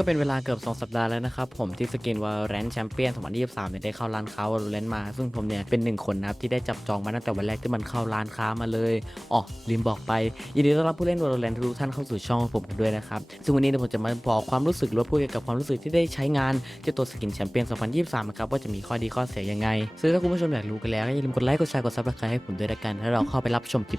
ก็เป็นเวลาเกือบ 2 สัปดาห์แล้วนะครับ ผมที่สกินวาแรนแชมเปี้ยน2023เนี่ยได้เข้าร้านค้าวาแรนมา ซึ่งผมเนี่ยเป็นหนึ่งคนนะครับที่ได้จับจองมาตั้งแต่วันแรกที่มันเข้าร้านค้ามาเลยอ๋อลืมบอกไปยินดีต้อนรับผู้เล่นวาแรนทุกท่านเข้าสู่ช่องของผมกันด้วยนะครับซึ่งวันนี้เนี่ยผมจะมาบอกความรู้สึกหรือว่าพูดเกี่ยวกับความรู้สึกที่ได้ใช้งานเจ้าตัวสกินแชมเปี้ยน2023นะครับว่าจะมีข้อดีข้อเสียยังไงซึ่งถ้าคุณผู้ชมอยากรู้กันแล้วก็อย่าลืมกดไลค์กดแชร์กดซับสไครต์ให้ผมด้วยละกันแล้วเราเข้าไปรับชมคลิป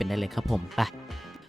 กันได้เลยครับผมไป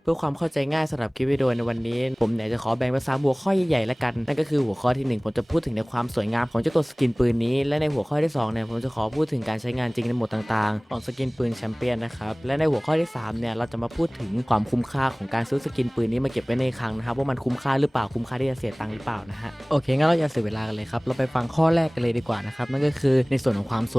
เพื่อความเข้าใจง่ายสำหรับคลิปวิดีโอในวันนี้ ผมเนี่ยจะขอแบ่งเป็นสามหัวข้อใหญ่ๆแล้วกัน นั่นก็คือหัวข้อที่ 1 ผมจะพูดถึงในความสวยงามของเจ้าตัวสกินปืนนี้ และในหัวข้อที่2เนี่ยผมจะขอพูดถึงการใช้งานจริงในหมดต่างๆ ของสกินปืนแชมเปี้ยนนะครับ และในหัวข้อที่3เนี่ยเราจะมาพูดถึงความคุ้มค่าของการซื้อสกินปืนนี้มาเก็บไว้ในคลังนะครับว่ามันคุ้มค่าหรือเปล่าคุ้มค่าที่จะเสียตังค์หรือเปล่านะฮะโอเคงั้นเราอย่าเสียเวลากันเลยครับเราไปฟังข้อแรกกันเลยดีกว่านะครับนั่นก็คือในส่วนของความส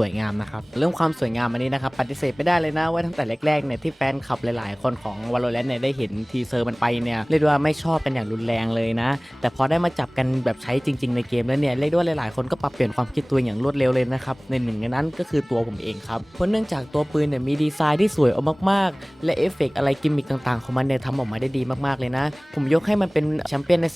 วยงามนะครับเรื่องความสวยงามอันนี้นะครับปฏิเสธไม่ได้เลยนะว่าตั้งแต่แรกๆเนี่ยที่แฟนคลับหลายๆ คนของ Valorant เนี่ยได้เห็นทีเซอร์มันไปเนี่ยเรียกได้ว่าไม่ชอบกันอย่างรุนแรงเลยนะ แต่พอได้มาจับกันแบบใช้จริง ๆ ในเกมแล้วเนี่ยเรียกได้ว่าหลายๆคนก็ปรับเปลี่ยนความคิดตัวอย่างรวดเร็วเลยนะครับในหนึ่งในนั้นก็คือตัวผมเองครับเพราะเนื่องจากตัวปืนเนี่ยมีดีไซน์ที่สวยออกมากๆ และเอฟเฟกต์อะไรกิมมิคต่างๆ ของมันเนี่ยทำออกมาได้ดีมากๆเลยนะ ผมยกให้มันเป็นแชมเปี้ยนใน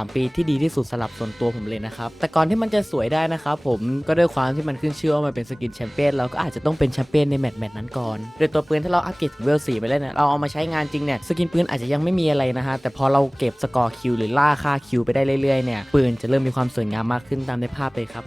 3 ปีที่ดีที่สุดสำหรับส่วนตัวผมเลยนะครับแต่ก่อนที่มันจะสวยได้นะครับผมก็ด้วยความที่มันขึ้นชื่อว่ามันเป็นสกินแชมเปี้ยนเราก็อาจจะต้องเป็นแชมเปี้ยนในแมตช์แมตช์นั้นก่อนโดยตัวปืนถ้าเราอัปเกรดเวล4ไปแล้วเนี่ยเราเอามาใช้งานจริงเนี่ยสกินปืนอาจจะยังไม่มีอะไรนะฮะ แต่พอเราเก็บสกอร์คิวหรือล่าค่าคิวไปได้เรื่อยๆเนี่ยปืนจะเริ่มมีความสวยงามมากขึ้นตามในภาพเลยครับ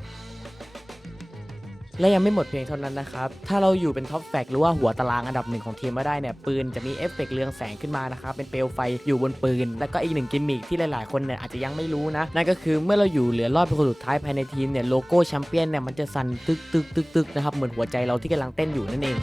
และยังไม่หมดเพียงเท่านั้นนะครับ ถ้าเราอยู่เป็นท็อปแฟกหรือว่าหัวตารางอันดับหนึ่งของทีมมาได้เนี่ย ปืนจะมีเอฟเฟกต์เรืองแสงขึ้นมานะครับ เป็นเปลวไฟอยู่บนปืน แล้วก็อีกหนึ่งกิมมิคที่หลายๆ คนเนี่ยอาจจะยังไม่รู้นะ นั่นก็คือเมื่อเราอยู่เหลือรอดเป็นคนสุดท้ายภายในทีมเนี่ย โลโก้แชมเปี้ยนเนี่ยมันจะสั่นตึกตึกตึกตึกนะครับ เหมือนหัวใจเราที่กำลังเต้นอยู่นั่นเอง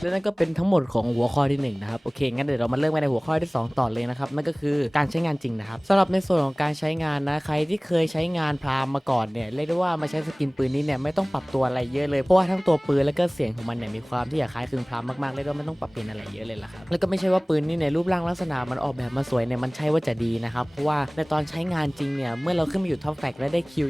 และนั่นก็เป็นทั้งหมดของหัวข้อที่1นะครับโอเคงั้นเดี๋ยวเรามาเริ่มกันในหัวข้อที่ 2 ต่อเลยนะครับนั่นก็คือการใช้งานจริงนะครับสำหรับในส่วนของการใช้งานนะใครที่เคยใช้งานพรามมาก่อนเนี่ยเรียกได้ว่ามาใช้สกินปืนนี้เนี่ยไม่ต้องปรับตัวอะไรเยอะเลยเพราะว่าทั้งตัวปืนแล้วก็เสียงของมันเนี่ยมีความที่อยากคล้ายคลึงพรามมากๆเลยก็ไม่ต้องปรับเปลี่ยนอะไรเยอะเลยละครับแล้วก็ไม่ใช่ว่าปืนนี่ในรูปร่างลักษณะมันออกแบบมาสวยเนี่ยมันใช่ว่าจะดีนะครับเพราะว่าในตอนใช้งานจริงเนี่ยเมื่อเราขึ้นมาอยู่ท็อปแฟกและได้คิว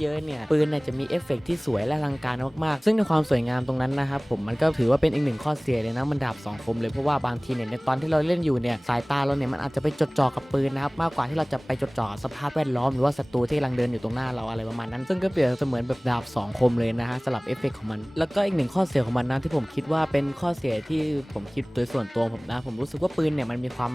เยอะๆเนี่ยปืนเนี่ยจะมีเอฟเฟกต์ที่สวยและอลังการมากๆซึ่งในความสวยงามตรงนั้นนะครับผมมันก็ถือว่าเป็นอีกหนึ่งข้อเสียเลยนะมันดาบสองคมเลยเพราะว่าบางทีเนี่ยในตอนที่เราเล่นอยู่เนี่ยสายตาเราเนี่ยมันอาจจะไปจดจ่อกับปืนนะครับมากกว่าที่เราจะไปจดจ่อสภาพแวดล้อมหรือว่าศัตรูที่กำลังเดินอยู่ตรงหน้าเราอะไรประมาณนั้น ซึ่งก็เปรียบเสมือนแบบดาบสองคมเลยนะฮะสำหรับเอฟเฟกต์ของมัน แล้วก็อีกหนึ่งข้อเสียของมันนะที่ผมคิดว่าเป็นข้อเสียที่ผมคิดโดยส่วนตัวผมนะ ผมรู้สึกว่าปืนเนี่ยมันมีความ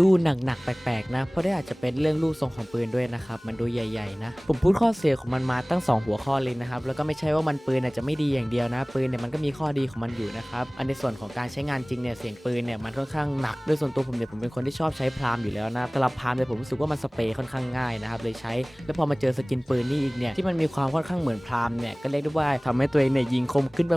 ดูหนักๆแปลกๆนะเพราะได้อาจจะเป็นเรื่องรูปทรงของปืนด้วยนะครับมันดูใหญ่ๆนะผมพูดข้อเสียของมันมาตั้งสองหัวข้อเลยนะครับแล้วก็ไม่ใช่ว่ามันปืนอาจจะไม่ดีอย่างเดียวนะปืนเนี่ยมันก็มีข้อดีของมันอยู่นะครับอันในส่วนของการใช้งานจริงเนี่ยเสียงปืนเนี่ยมันค่อนข้างหนักโดยส่วนตัวผมเนี่ยผมเป็นคนที่ชอบใช้พรามอยู่แล้วนะสำหรับพรามเนี่ยผมรู้สึกว่ามันสเปรย์ค่อนข้างง่ายนะครับเลยใช้ แล้วพอมาเจอสกินปืนนี่อีกเนี่ยที่มันมีความค่อนข้างเหมือนพรามเนี่ยก็เรียกได้ว่าทำให้ตัวเองเนี่ยยิงคมขึ้นแบ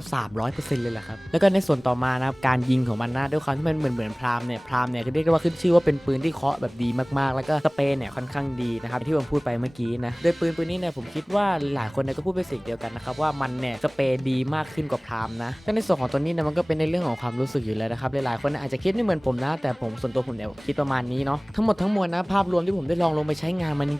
บ300%เลยแหละครับแล้วก็ในส่วนต่อมานะครับการยิงของมันนะด้วยความที่มันเหมือนเหมือนพรามเนี่ยพรามเนี่ยก็เรียกได้ว่าขึ้นชื่อว่าเป็นปืนที่เคาะแบบดีมากๆ แล้วก็สเปรย์เนี่ยค่อนข้างดีนะครับที่ผมพูดไปเมื่อกี้นะโดยปืนปืนนี้เนี่ยผมคิดว่าหลายคนเนี่ยก็พูดเป็นสิ่งเดียวกันนะครับว่ามันเนี่ยสเปรย์ดีมากขึ้นกว่าพรามนะก็ในส่วนของตัวนี้เนี่ยมันก็เป็นในเรื่องของความรู้สึกอยู่แล้วนะครับหลายๆคนอาจจะคิดไม่เหมือนผมนะ แต่ผมส่วนตัวผมเนี่ยคิดประมาณนี้เนาะทั้งหมดทั้งมวลนะภาพรวมที่ผมได้ลองลงไปใช้งานมันจ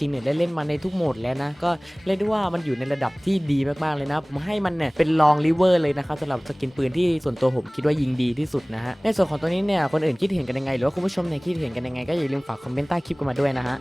ริงๆเนี่ยได้เล่นมาในทุกโหมดแล้วนะก็เรียกได้ว่ามันอยู่ในระดับที่ดีมากๆเลยนะผมให้มันเนี่ยเป็นลองลิเวอร์เลยนะครับสำหรับสกินปืนที่ส่วนตัวผมคิดว่ายิงดีที่สุดนะฮะในส่วนของตัวนี้เนี่ยคนอื่นคิดเห็นกันยังไงหรือว่าคุณผู้ชมเนี่ยคิดเห็นกันยังไงก็อย่าลืมฝากคอมเมนต์ใต้คลิปกันมาด้วยนะฮะ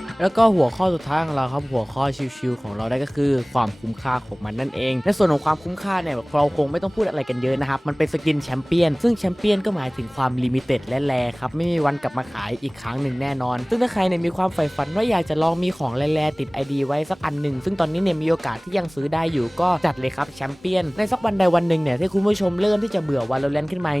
แล้วก็หัวข้อสุดท้ายของเราครับหัวข้อชิวๆของเราได้ก็คือความคุ้มค่าของมันนั่นเอง ในส่วนของความคุ้มค่าเนี่ยเราคงไม่ต้องพูดอะไรกันเยอะนะครับ มันเป็นสกินแชมเปี้ยน ซึ่งแชมเปี้ยนก็หมายถึงความลิมิเต็ดและแรครับ ไม่มีวันกลับมาขายอีกครั้งหนึ่งแน่นอน ซึ่งถ้าใครเนี่ยมีความใฝ่ฝันว่าอยากจะลองมีของแรๆติด ID ไว้สักอันหนึ่งซึ่งตอนนี้เนี่ยมีโอกาสที่ยังซื้อได้อยู่ก็จัดเลยครับแชมเปี้ยนในสักวันใดวันหนึ่งเนี่ยที่คุณผู้ชมเริ่มที่จะเบื่อวันเราเล่นขึ้นมาจ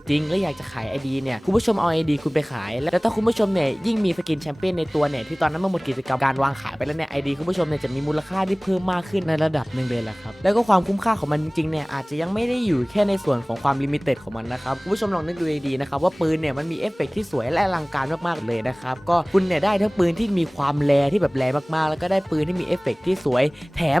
ริงๆและอยากจะขาย ID เนี่ยคุณผู้ชมเอา ID คุณไปขาย แล้วถ้าคุณผู้ชมเนี่ยยิ่งมีสกินแชมเปี้ยนในตัวเนี่ยที่ตอนนั้นมื่อหมดกิจกรรมการวางขายไปแล้วเนี่ยไอดีคุณผู้ชมเนี่ยจะมีมูลค่าที่เพิ่มมากขึ้นในระดับหนึ่งเลยแหละครับแล้วก็ความคุ้มค่าของมันจริงๆเนี่ยอาจจะยังไม่ได้อยู่แค่ในส่วนของความลิมิเต็ดของมันนะครับคุณผู้ชมลองนึกดูดีๆนะครับว่าปืนเนี่ยมันมีเอฟเฟกต์ที่สวยและอลังการมากๆเลยนะครับก็คุณเนี่ยได้ทั้งปืนที่มีความแรที่แบบแรมากๆ แล้วก็ได้ปืนที่มีเอฟเฟกต์ที่สวย แถม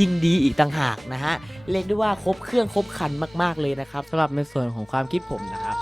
ยิงดีอีกต่างหากนะฮะเรียกได้ว่าครบเครื่องครบคันมากๆเลยนะครับสำหรับในส่วนของความคิดผมนะครับ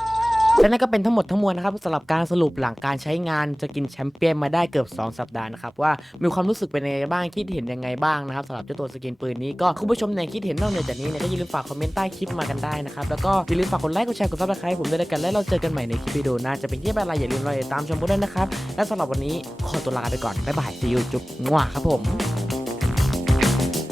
และนั่นก็เป็นทั้งหมดทั้งมวลนะครับสำหรับการสรุปหลังการใช้งานจะกินแชมเปี้ยนมาได้เกือบ 2 สัปดาห์นะครับว่ามีความรู้สึกเป็นยังไงบ้างคิดเห็นยังไงบ้างนะครับสำหรับเจ้าตัวสกินปืนนี้ก็คุณผู้ชมเนี่ยคิดเห็นนอกเหนือจากนี้เนี่ยก็อย่าลืมฝากคอมเมนต์ใต้คลิปมากันได้นะครับแล้วก็อย่าลืมฝากกดไลค์กดแชร์กดซับสไครต์ผมด้วยแล้วกันและเราเจอกันใหม่ในคลิปวิดีโอหน้าจะเป็นที่อะไรอย่าลืมรอติดตามชมพวกด้วยนะครับและสำหรับวันนี้ขอตัวลาไปก่อนบ๊ายบายซีอูจุ๊บงัวครับผม